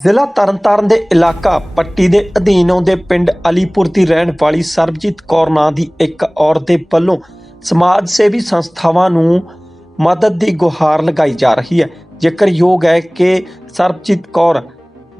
ਜ਼ਿਲ੍ਹਾ ਤਰਨਤਾਰਨ ਦੇ ਇਲਾਕਾ ਪੱਟੀ ਦੇ ਅਧੀਨ ਆਉਂਦੇ ਪਿੰਡ ਅਲੀਪੁਰ ਦੀ ਰਹਿਣ ਵਾਲੀ ਸਰਬਜੀਤ ਕੌਰ ਨਾਂ ਦੀ ਇੱਕ ਔਰਤ ਦੇ ਵੱਲੋਂ ਸਮਾਜ ਸੇਵੀ ਸੰਸਥਾਵਾਂ ਨੂੰ ਮਦਦ ਦੀ ਗੁਹਾਰ ਲਗਾਈ ਜਾ ਰਹੀ ਹੈ। ਜ਼ਿਕਰਯੋਗ ਹੈ ਕਿ ਸਰਬਜੀਤ ਕੌਰ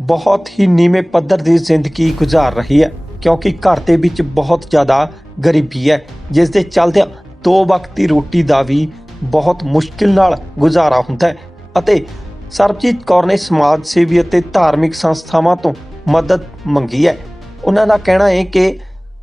ਬਹੁਤ ਹੀ ਨੀਵੇਂ ਪੱਧਰ ਦੀ ਜ਼ਿੰਦਗੀ ਗੁਜ਼ਾਰ ਰਹੀ ਹੈ, ਕਿਉਂਕਿ ਘਰ ਦੇ ਵਿੱਚ ਬਹੁਤ ਜ਼ਿਆਦਾ ਗਰੀਬੀ ਹੈ, ਜਿਸ ਦੇ ਚੱਲਦਿਆਂ ਦੋ ਵਕਤ ਦੀ ਰੋਟੀ ਦਾ ਵੀ ਬਹੁਤ ਮੁਸ਼ਕਿਲ ਨਾਲ ਗੁਜ਼ਾਰਾ ਹੁੰਦਾ ਹੈ ਅਤੇ ਸਰਬਜੀਤ ਕੌਰ ਨੇ ਸਮਾਜ ਸੇਵੀ ਅਤੇ ਧਾਰਮਿਕ ਸੰਸਥਾਵਾਂ ਤੋਂ ਮਦਦ ਮੰਗੀ ਹੈ। ਉਹਨਾਂ ਦਾ ਕਹਿਣਾ ਹੈ ਕਿ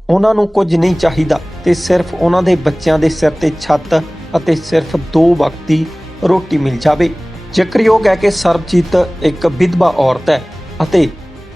ਉਹਨਾਂ ਨੂੰ ਕੁਝ ਨਹੀਂ ਚਾਹੀਦਾ ਤੇ ਸਿਰਫ ਉਹਨਾਂ ਦੇ ਬੱਚਿਆਂ ਦੇ ਸਿਰ ਤੇ ਛੱਤ ਅਤੇ ਸਿਰਫ ਦੋ ਵਕਤ ਦੀ ਰੋਟੀ ਮਿਲ ਜਾਵੇ। ਜ਼ਿਕਰਯੋਗ ਹੈ ਕਿ ਸਰਬਜੀਤ ਇੱਕ ਵਿਧਵਾ ਔਰਤ ਹੈ ਅਤੇ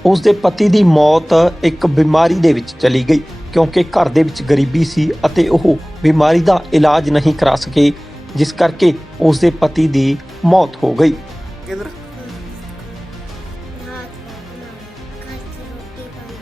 ਉਸ ਦੇ ਪਤੀ ਦੀ ਮੌਤ ਇੱਕ ਬਿਮਾਰੀ ਦੇ ਵਿੱਚ ਚਲੀ ਗਈ ਕਿਉਂਕਿ ਘਰ ਦੇ ਵਿੱਚ ਗਰੀਬੀ ਸੀ ਅਤੇ ਉਹ ਬਿਮਾਰੀ ਦਾ ਇਲਾਜ ਨਹੀਂ ਕਰਾ ਸਕੇ, ਜਿਸ ਕਰਕੇ ਉਸ ਦੇ ਪਤੀ ਦੀ ਮੌਤ ਹੋ ਗਈ। ਬਣਾਉਣੀ ਘਰ ਦੀ ਰੋਟੀ ਬਣਾਉਣੀ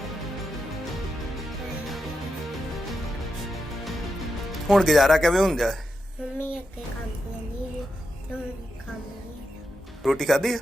ਹੁਣ ਗੁਜ਼ਾਰਾ ਕਿਵੇਂ ਹੁੰਦਾ? ਹੈ? ਮੰਮੀ ਅੱਗੇ ਕੰਮ ਲੈਂਦੀ ਤੇ ਹੁਣ ਕੰਮ ਨਹੀਂ। ਰੋਟੀ ਖਾਧੀ ਹੈ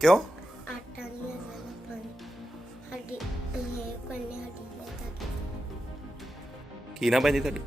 ਕਿਉਂ? ਆਟਾ ਨਹੀਂ ਹੈਗਾ ਪਾਣੀ ਸਾਡੀ ਇਹ ਕੋਨੇ ਸਾਡੀ ਲੈ ਤੱਕ ਕੀ ਨਾ ਪੈਂਦੀ ਤੁਹਾਡੀ?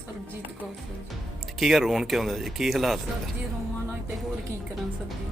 ਸਰਬਜੀਤ ਕੌਰ ਸਰ ਤੇ ਕੀ ਕਰ ਰੋਣ ਕਿਉਂ ਹੁੰਦਾ ਜੀ ਕੀ ਹਾਲਾਤ ਨੇ? ਸਬਜੀ ਰੋਵਾਂ ਨਾ ਤੇ ਹੋਰ ਕੀ ਕਰਾਂ ਸਰਦੀ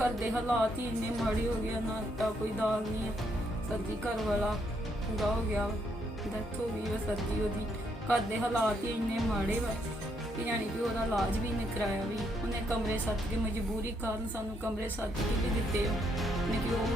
ਘਰ ਦੇ ਹਾਲਾਤ ਹੀ ਇੰਨੇ ਮਾੜੇ ਹੋ ਗਏ ਨਾ ਆਟਾ ਕੋਈ ਦਾਲ ਨਹੀਂ ਹੈ ਸਰਦੀ ਘਰ ਵਾਲਾ ਪੂਰਾ ਹੋ ਗਿਆ। ਡੈਥ ਹੋ ਗਈ ਵਾ ਸਰਦੀ ਉਹਦੀ। ਘਰ ਦੇ ਹਾਲਾਤ ਹੀ ਇੰਨੇ ਮਾੜੇ ਵਾ ਕਿ ਯਾਨੀ ਕਿ ਉਹਦਾ ਇਲਾਜ ਵੀ ਨਹੀਂ ਕਰਾਇਆ ਵੀ। ਉਹਨੇ ਕਮਰੇ ਸੱਤ ਕੇ ਮਜਬੂਰੀ ਕਾਰਨ ਸਾਨੂੰ ਕਮਰੇ ਸੱਤ ਕੇ ਵੀ ਦਿੱਤੇ ਉਹਨੇ ਕਿ ਉਹ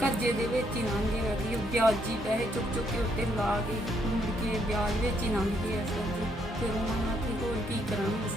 ਕਰਜ਼ੇ ਦੇ ਵਿੱਚ ਹੀ ਲੰਘ ਗਏ ਕਿ ਵਿਆਜੀ ਪੈਸੇ ਚੁੱਕ ਚੁੱਕ ਕੇ ਉੱਤੇ ਲਾ ਕੇ ਮੁੜ ਕੇ ਵਿਆਜ ਵਿੱਚ ਹੀ ਲੰਘ ਗਏ ਸਰ ਜੀ ਫਿਰ ਉਹਨਾਂ ਨਾਲ ਕਿ ਹੋਰ ਕੀ ਕਰਾਂਗੇ?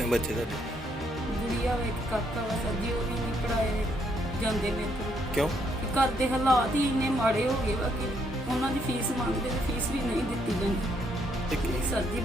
ਕਿੰਨੇ ਬੱਚੇ ਤੁਹਾਡੇ ਗੁੜੀਆ ਵਾ ਇੱਕ ਕਾਕਾ ਵਾ ਉਹ ਨਹੀਂ ਪੜਾਏ ਜਾਂਦੇ ਮੇਰੇ ਕੋਲ। ਕਿਉਂ? ਘਰ ਦੇ ਹਾਲਾਤ ਹੀ ਇੰਨੇ ਮਾੜੇ ਹੋ ਗਏ ਵਾ ਕਿ ਉਹਨਾਂ ਦੀ ਫੀਸ ਮੰਗਦੇ ਤੇ ਫੀਸ ਵੀ ਨਹੀਂ ਦਿੱਤੀ ਜਾਂਦੀ। ਤੇ ਕੀ? ਸਰ ਜੀ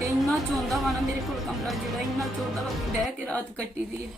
ਤੇ ਇੰਨਾ ਚਾਹੁੰਦਾ ਵਾ ਨਾ ਮੇਰੇ ਕੋਲ ਕਮਰਾ ਜਿਹੜਾ ਇੰਨਾ ਚਾਹੁੰਦਾ ਵਾ ਕਿ ਡਹਿ ਕੇ ਰਾਤ ਕੱਟੀ ਦੀ ਹੈ।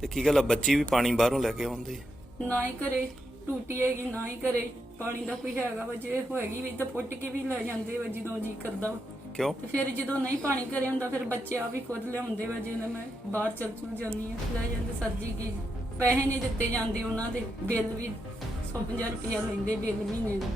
ਤੇ ਕੀ ਗੱਲ ਆ? ਬੱਚੀ ਵੀ ਪਾਣੀ ਬਾਹਰੋਂ ਲੈ ਕੇ ਆਉਂਦੀ ਹੈ। ਨਾ ਹੀ ਘਰੇ ਟੂਟੀ ਹੈਗੀ ਨਾ ਹੀ ਘਰੇ। ਪਾਣੀ ਦਾ ਕੋਈ ਹੈਗਾ ਵਾ ਜੇ ਹੋਏਗੀ ਵੀ ਤਾਂ ਪੁੱਟ ਕੇ ਵੀ ਲੈ ਜਾਂਦੇ ਵਾ ਜਦੋਂ ਜੀ ਕਰਦਾ ਵਾ। ਕਿਉਂ? ਤੇ ਫਿਰ ਜਦੋਂ ਨਹੀਂ ਪਾਣੀ ਘਰੇ ਹੁੰਦਾ ਫਿਰ ਬੱਚੇ ਆ ਵੀ ਖੁਦ ਲਿਆਉਂਦੇ ਵਾ ਜੇ ਮੈਂ ਬਾਹਰ ਚਲ ਚੁਲ ਜਾਂਦੀ ਆ ਲੈ ਜਾਂਦੇ ਸਰਜੀ ਕੀ ਪੈਸੇ ਨਹੀਂ ਦਿੱਤੇ ਜਾਂਦੇ ਉਹਨਾਂ ਦੇ ਬਿੱਲ ਵੀ 150 ਰੁਪਇਆ ਲੈਂਦੇ ਬਿੱਲ ਮਹੀਨੇ ਦਾ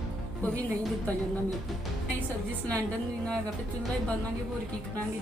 ਉਹ ਵੀ ਨਹੀਂ ਦਿੱਤਾ ਜਾਂਦਾ ਮੇਰੇ ਕੋਲ ਨਹੀਂ ਸਰਜੀ ਸਿਲੰਡਰ ਨਹੀਂ ਨਾ ਹੈਗਾ ਫਿਰ ਚੁੱਲ੍ਹਾ ਹੀ ਬਾਲਾਂਗੇ ਹੋਰ ਕੀ ਕਰਾਂਗੇ?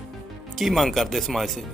ਕੀ ਮੰਗ ਕਰਦੇ ਸਮਾਜ ਸੇਵੀ?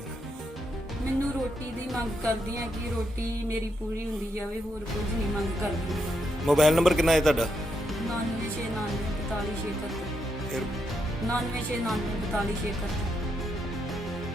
ਮੈਨੂੰ ਰੋਟੀ ਦੀ ਮੰਗ ਕਰਦੀ ਆ ਕਿ ਰੋਟੀ ਮੇਰੀ ਪੂਰੀ ਹੁੰਦੀ ਜਾਵੇ ਹੋਰ ਕੁਝ ਨਹੀਂ ਮੰਗ ਕਰਦੀ। ਮੋਬਾਈਲ ਨੰਬਰ ਕਿੰਨਾ ਹੈ ਤੁਹਾਡਾ? 9699444671 ਫਿਰ? 9699444671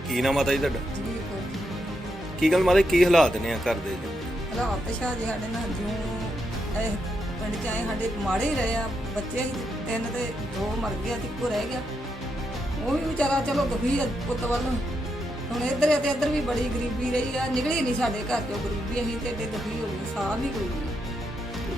ਕੀ ਨਾਮ ਆਤਾ ਜੀ ਤੁਹਾਡਾ। ਕੀ ਗੱਲ ਮਾਰੇ ਕੀ ਹਾਲਾਤ ਨੇ ਆ ਘਰ ਦੇ? ਜੀ? ਹਾਲਾਤ ਤਾਂ ਸ਼ਾਹ ਜੀ ਸਾਡੇ ਨਾਲ ਜਿਉਂ ਇਹ ਪਿੰਡ ਚ ਆਏ ਸਾਡੇ ਮਾੜੇ ਹੀ ਰਹੇ ਆ ਬੱਚੇ ਸੀ ਤਿੰਨ ਤੇ ਦੋ ਮਰ ਗਿਆ ਤੇ ਇੱਕੋ ਰਹਿ ਗਿਆ। ਉਹ ਵੀ ਵਿਚਾਰਾ ਚਲੋ ਗਫੀ ਆ ਪੁੱਤ ਵੱਲ। ਹੁਣ ਇੱਧਰ ਤੇ ਇੱਧਰ ਵੀ ਬੜੀ ਗਰੀਬੀ ਰਹੀ ਆ ਨਿਕਲੀ ਨਹੀਂ ਸਾਡੇ ਘਰ ਚੋਂ ਗਰੀਬੀ ਅਸੀਂ ਤੇ ਏਡੇ ਦੁਖੀ ਹੋ ਗਏ ਸਾਹ ਵੀ ਕੋਈ ਨਹੀਂ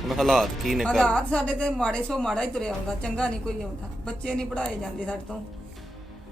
ਹੁਣ ਹਾਲਾਤ ਕੀ ਨੇ ਘਰ? ਹਾਲਾਤ ਸਾਡੇ ਤੇ ਮਾੜੇ ਸੋ ਮਾੜਾ ਹੀ ਤੁਰਿਆ ਆਉਂਦਾ ਚੰਗਾ ਨਹੀਂ ਕੋਈ ਆਉਂਦਾ। ਬੱਚੇ ਨਹੀਂ ਪੜਾਏ ਜਾਂਦੇ ਸਾਡੇ ਤੋਂ।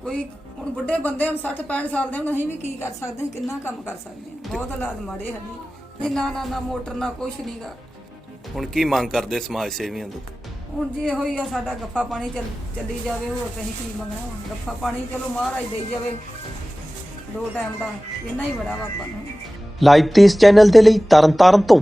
ਕੋਈ ਹੁਣ ਬੁੱਢੇ ਬੰਦੇ ਹੁਣ 60 65 ਸਾਲ ਦੇ ਹੁਣ ਅਸੀਂ ਵੀ ਕੀ ਕਰ ਸਕਦੇ ਹਾਂ ਕਿੰਨਾ ਕੰਮ ਕਰ ਸਕਦੇ ਹਾਂ। ਬਹੁਤ ਹਾਲਾਤ ਮਾੜੇ ਸਾਡੇ। ਇਹ ਨਾ ਨਾ ਨਾ ਮੋਟਰ ਨਾ ਕੁਛ ਨਹੀਂਗਾ ਹੁਣ ਕੀ ਮੰਗ ਕਰਦੇ ਸਮਾਜ ਸੇਵੀਆਂ ਤੋਂ? ਹੁਣ ਜੀ ਇਹੋ ਹੀ ਆ ਸਾਡਾ ਗੱਫਾ ਪਾਣੀ ਚੱਲ ਜਾਵੇ ਹੋਰ ਤਾਂ ਅਸੀਂ ਕੀ ਮੰਗਣਾ। ਗੱਫਾ ਪਾਣੀ ਚਲੋ ਮਹਾਰਾਜ ਦੇਈ ਜਾਵੇ। ਦੋ ਟਾਈਮ ਦਾ ਇੰਨਾ ਹੀ ਬੜਾ ਵਾ ਆਪਾਂ ਨੂੰ। ਲਾਈਵ ਤੇ ਇਸ ਚੈਨਲ ਦੇ ਲਈ ਤਰਨਤਾਰਨ ਤੋਂ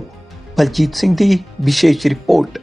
ਬਲਜੀਤ ਸਿੰਘ ਦੀ ਵਿਸ਼ੇਸ਼ ਰਿਪੋਰਟ